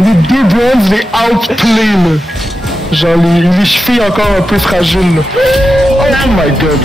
les deux bronzes, les outplay, là. Genre, les, les chevilles encore un peu fragiles, là. Oh my god.